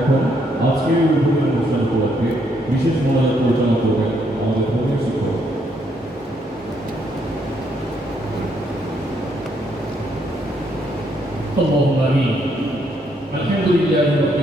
এখন আজকের এই উদ্বোধনী অনুষ্ঠান উপলক্ষে বিশেষ মনোযোগ পরিচালনা করবেন আমাদের প্রধান শিক্ষক اللهم امين الحمد لله رب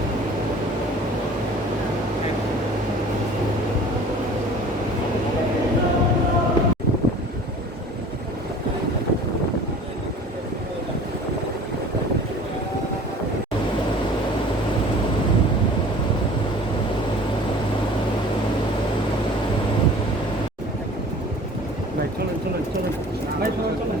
ভাই চলেন চলেন চলেন। ভাই চলেন চলেন।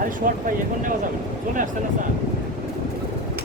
আরে শর্ট ভাই এখন নেওয়া যাবে। না। চলে আসছে না স্যার।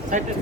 সাইডে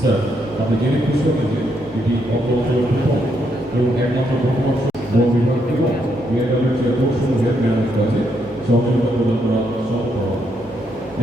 স্যার আপনি জেনে খুশি হবেন যে এটি অপর অঞ্চলের প্রথম এবং একমাত্র বহুবর্ষ বন বিভাগ এবং বিআইডব্লিউ চেয়ারসমূহের মেরামত কাজে সহযোগিতা প্রদান করা সম্ভব হবে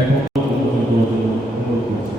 এখন উন্মোচন করার জন্য অনুরোধ করছি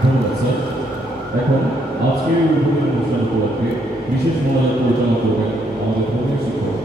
ধন্যবাদ স্যার এখন আজকের এই উদ্বোধনী অনুষ্ঠান উপলক্ষে বিশেষ মনোযোগ পরিচালনা করবেন আমাদের প্রধান শিক্ষক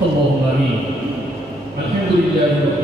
اللهم امين الحمد لله رب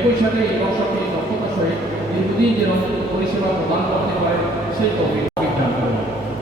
একই সাথে এই ওয়ার্কশপে দক্ষতা সহিত দীর্ঘদিন যেন পরিষেবা প্রদান করতে পারে সেই তৌফিক দান করুন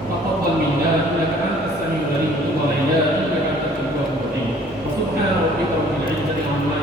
تقبل منا انك انت السميع العليم وتب علينا انك انت التواب الرحيم وسبحان ربك رب العزه عما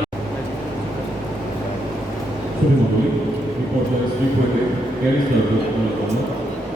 ছবি মন্ডলী এই পর্যায়ে স্ত্রী হইতে ক্যারিস লাগবে জন্য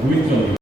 দুই চাবি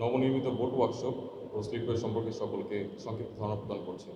নবনির্মিত বোট ওয়ার্কশপ ও স্লিপওয়ে সম্পর্কে সকলকে সংক্ষিপ্ত ধারণা প্রদান করছি।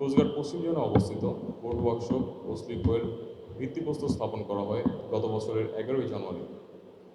কোস্টগার্ড পশ্চিম জোনে অবস্থিত বোট ওয়ার্কশপ ও স্লিপওয়ের ভিত্তিপ্রস্তর স্থাপন করা হয় গত বছরের এগারোই জানুয়ারি।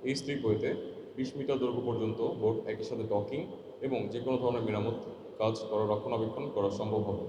এই স্লিপওয়েতে বিশ মিটার দৈর্ঘ্য পর্যন্ত বোট একই সাথে ডকিং এবং যে কোনো ধরনের মেরামত কাজ করা রক্ষণাবেক্ষণ করা সম্ভব হবে।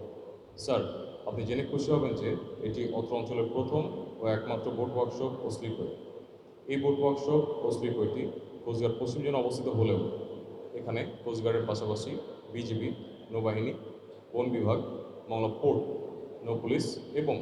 স্যার, আপনি জেনে খুশি হবেন যে এটি অত্র অঞ্চলের প্রথম ও একমাত্র বোট ওয়ার্কশপ ও স্লিপওয়ে এই বোট ওয়ার্কশপ ও স্লিপওয়েটি কোস্টগার্ড পশ্চিম জোনে অবস্থিত হলেও এখানে কোস্টগার্ডের পাশাপাশি বিজিবি, নৌবাহিনী, বন বিভাগ, মংলা পোর্ট, নৌ পুলিশ এবং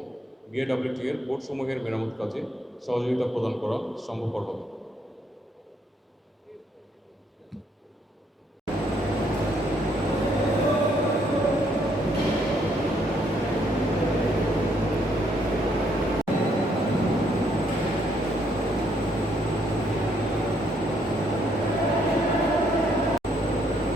বিএডাব্লিউটি এর বোটসমূহের মেরামত কাজে সহযোগিতা প্রদান করা সম্ভবপর হবে।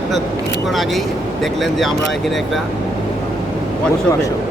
আপনার কিছুক্ষণ আগেই দেখলেন যে আমরা এখানে একটা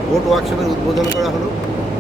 ভোট ওয়ার্কশপের উদ্বোধন করা হলো।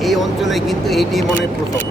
এই অঞ্চলে কিন্তু এইটি মনে প্রথম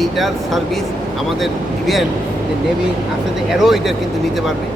এইটার সার্ভিস আমাদের ইভেন যে নেভি আছে যে এরও এটা কিন্তু নিতে পারবে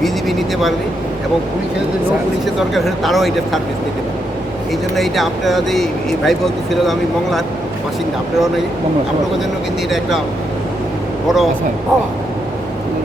বিজিবি নিতে পারবে এবং পুলিশের যদি নৌ পুলিশের দরকার হয় তারাও এটার সার্ভিস নিতে পারবে। এই জন্য এইটা আপনারা যে এই ভাই বলতেছিল আমি মংলার বাসিন্দা আপনারাও নেই আপনাদের জন্য কিন্তু এটা একটা বড় পাওয়া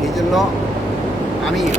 এই জন্য আমি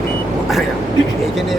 এখানে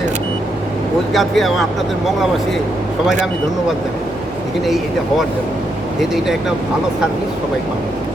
এবং আপনাদের মংলাবাসী সবাই আমি ধন্যবাদ জানাই। এখানে এই এটা হওয়ার জন্য। যেহেতু এটা একটা ভালো সার্ভিস সবাই পাবে।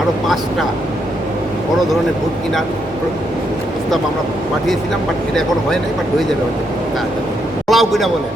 আরও পাঁচটা বড় ধরনের ভোট কেনার প্র- প্রস্তাব আমরা পাঠিয়েছিলাম বাট এটা এখন হয় নাই বাট হয়ে যাবে হয়তো। ফলাও করে বলেন।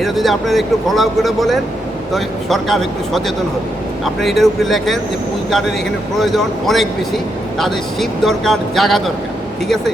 এটা যদি আপনারা একটু ফলাও করে বলেন, তো সরকার একটু সচেতন হবে। আপনারা এটার উপরে লেখেন যে পুলকার্ডের এখানে প্রয়োজন অনেক বেশি, তাদের শিপ দরকার, জায়গা দরকার। ঠিক আছে?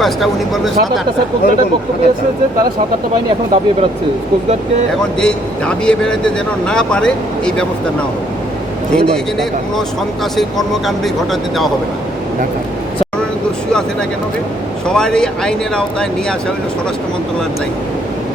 পাঁচটা উনি বলবেন সাত সাত আটটা। আটটা স্যার কোচগার্ডের পক্ষ দিয়েছে যে তারা সাত আটটা বাহিনী এখন দাবিয়ে বেড়াচ্ছে। কোচগার্ডকে এখন যে দাবিয়ে বেড়াতে যেন না পারে এই ব্যবস্থা না হবে। এখানে কোনো সন্ত্রাসী কর্মকাণ্ডই ঘটাতে দেওয়া হবে না। দস্যু আছে না কেন সবারই আইনের আওতায় নিয়ে আসা হলো স্বরাষ্ট্র মন্ত্রণালয়ের দায়িত্ব।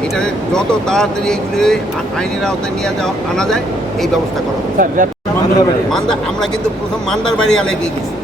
এটা যত তাড়াতাড়ি এগুলি আইনের আওতায় নিয়ে যাওয়া আনা যায় এই ব্যবস্থা করা হবে। আমরা কিন্তু প্রথম মান্দার বাড়ি আলে গিয়ে গেছি।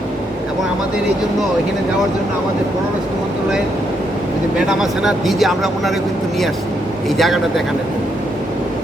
এবং আমাদের এই জন্য এখানে যাওয়ার জন্য আমাদের পররাষ্ট্র মন্ত্রণালয়ের যে ম্যাডাম আছে না, দিদি, আমরা ওনারা কিন্তু নিয়ে আসছি। এই জায়গাটা দেখানোর জন্য।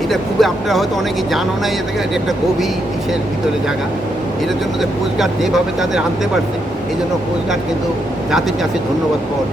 এটা খুবই, আপনারা হয়তো অনেকেই জানো না এটা এটা একটা গভীর ইসের ভিতরে জায়গা। এটার জন্য যে কোচগার্ড যেভাবে তাদের আনতে পারছে, এই জন্য কোচগার্ড কিন্তু জাতির কাছে ধন্যবাদ পাওয়ার।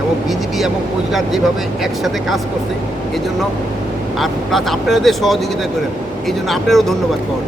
এবং বিজিবি এবং কোচগার্ড যেভাবে একসাথে কাজ করছে, এই জন্য আর প্লাস সহযোগিতা করেন এই জন্য আপনারও ধন্যবাদ পাওয়ার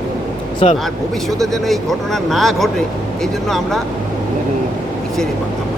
আর ভবিষ্যতে যেন এই ঘটনা না ঘটে এই জন্য আমরা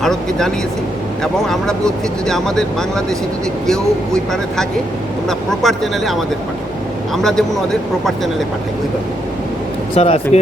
ভারতকে জানিয়েছি এবং আমরা বলছি যদি আমাদের বাংলাদেশে যদি কেউ ওই পারে থাকে তোমরা প্রপার চ্যানেলে আমাদের পাঠাও। আমরা যেমন ওদের প্রপার চ্যানেলে পাঠাই ওইভাবে স্যার আজকে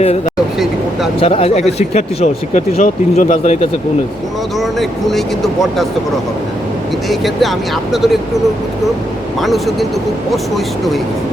স্যার একটা শিক্ষার্থী সহ শিক্ষার্থী সহ তিনজন রাজধানীতে আছে কোন কোনো ধরনের খুনই কিন্তু বরদাস্ত করা হবে না। কিন্তু এই ক্ষেত্রে আমি আপনাদের একটু অনুরোধ করব মানুষও কিন্তু খুব অসহিষ্ণু হয়ে গেছে।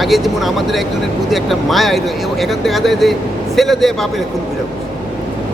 আগে যেমন আমাদের একজনের প্রতি একটা মায়া এখান দেখা যায় যে ছেলে দিয়ে বাপের খুন বসে।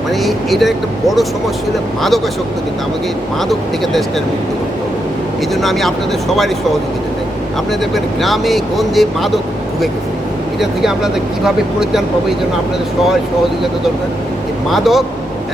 মানে এটা একটা বড় সমস্যা হলে মাদকাসক্ত কিন্তু আমাকে মাদক থেকে দেশটার মুক্ত করতে হবে। এই জন্য আমি আপনাদের সবারই সহযোগিতা চাই। আপনি দেখবেন গ্রামে, গঞ্জে মাদক ঢুকে গেছে। এটা থেকে আপনাদের কীভাবে পরিত্রাণ পাবো, এই জন্য আপনাদের সবাই সহযোগিতা দরকার। এই মাদক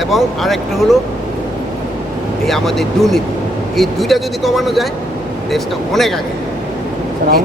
এবং আরেকটা হলো এই আমাদের দুর্নীতি। এই দুইটা যদি কমানো যায়, দেশটা অনেক আগে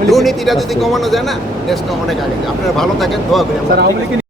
দুর্নীতিটা যদি কমানো যায় না দেশটা অনেক আগে। আপনারা ভালো থাকেন দোয়া করি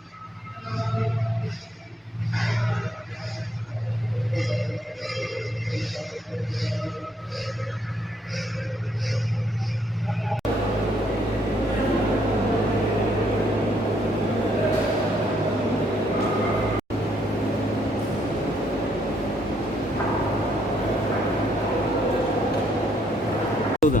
লীগের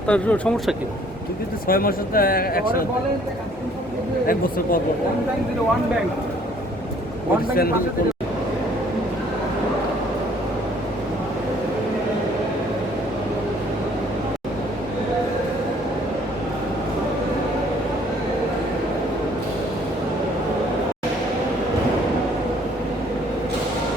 তার সমস্যা কি? তুই কিন্তু ছয় মাসের তো একসাথে। এক বছর পর পর